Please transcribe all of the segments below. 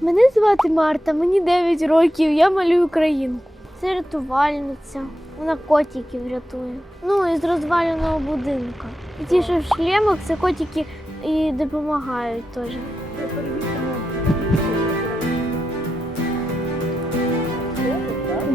Мене звати Марта, мені 9 років, я малюю українку. Це рятувальниця. Вона котиків рятує. Ну, із розваленого будинку. І ті, що в шлемах, це котики і допомагають теж.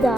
Да.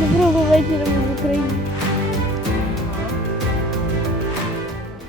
Доброго вечора в Україні.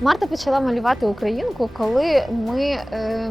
Марта почала малювати українку, коли ми е,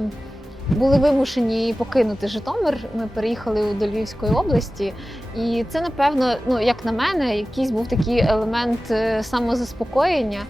були вимушені покинути Житомир. Ми переїхали до Львівської області, і це, напевно, ну як на мене, якийсь був такий елемент е, самозаспокоєння.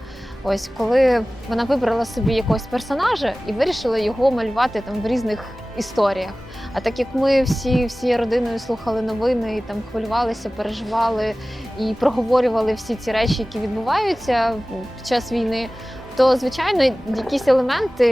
Ось коли вона вибрала собі якогось персонажа і вирішила його малювати там в різних історіях. А так як ми всі всією родиною слухали новини і там хвилювалися, переживали і проговорювали всі ці речі, які відбуваються під час війни, то звичайно якісь елементи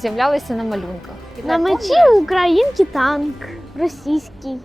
з'являлися на малюнках. На мечі українки танк російський.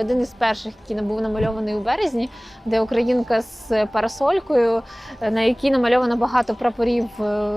Один із перших, який був намальований у березні, де українка з парасолькою, на якій намальовано багато прапорів е,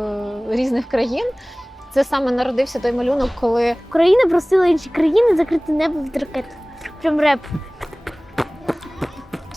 різних країн. Це саме народився той малюнок, коли Україна просила інші країни закрити небо від ракет. Прям реп.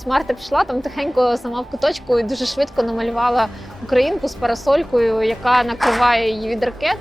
Марта пішла там тихенько сама в куточку і дуже швидко намалювала українку з парасолькою, яка накриває її від ракет.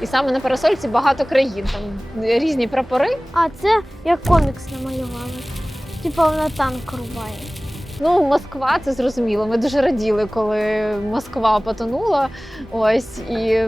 І саме на парасольці багато країн, там різні прапори. А це як комікс намалювали. Типа вона танк рубає. Ну, Москва, це зрозуміло. Ми дуже раділи, коли Москва потонула. Ось і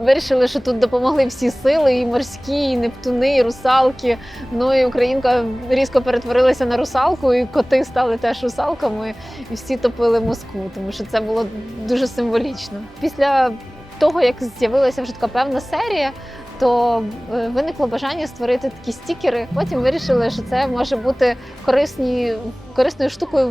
вирішили, що тут допомогли всі сили, і морські, і нептуни, і русалки. Ну і Українка різко перетворилася на русалку, і коти стали теж русалками, і всі топили Москву, тому що це було дуже символічно. Після того, як з'явилася вже така певна серія. То е, виникло бажання створити такі стікери. Потім вирішили, що це може бути корисні, корисною штукою в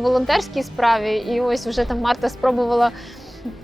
волонтерській справі. І ось вже там Марта спробувала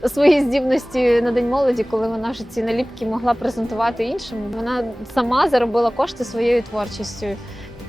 свої здібності на день молоді, коли вона вже ці наліпки могла презентувати іншим. Вона сама заробила кошти своєю творчістю.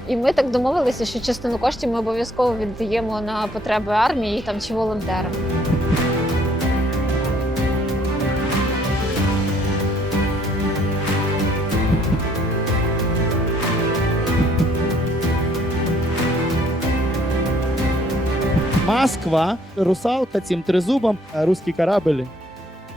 І ми так домовилися, що частину коштів ми обов'язково віддаємо на потреби армії там чи волонтерам. Москва, русалка цим тризубом, руський корабль.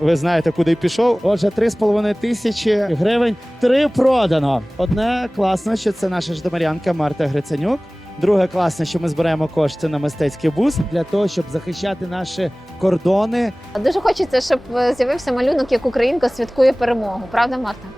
Ви знаєте, куди пішов. Отже, 3,5 тисячі гривень. Три продано. Одне класно, що це наша ждомарянка Марта Грицанюк. Друге класно, що ми збираємо кошти на мистецький бус для того, щоб захищати наші кордони. Дуже хочеться, щоб е, з'явився малюнок, як Українка святкує перемогу. Правда, Марта?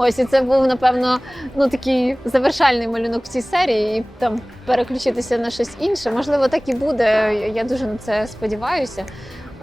Ось і це був напевно ну такий завершальний малюнок в цій серії, і там переключитися на щось інше. Можливо, так і буде. Я дуже на це сподіваюся.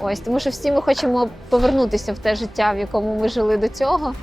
Ось тому, що всі ми хочемо повернутися в те життя, в якому ми жили до цього,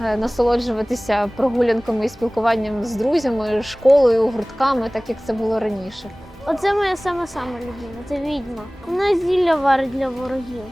е, насолоджуватися прогулянками і спілкуванням з друзями, школою, гуртками, так як це було раніше. Оце моя сама сама любима, це відьма. Вона зілля варить для ворогів.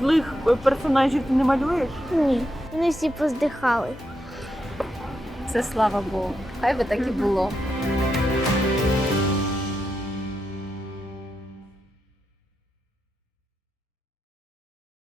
Злих е, персонажів ти не малюєш? Ні. Вони всі поздихали. Це слава Богу. Хай би так і було.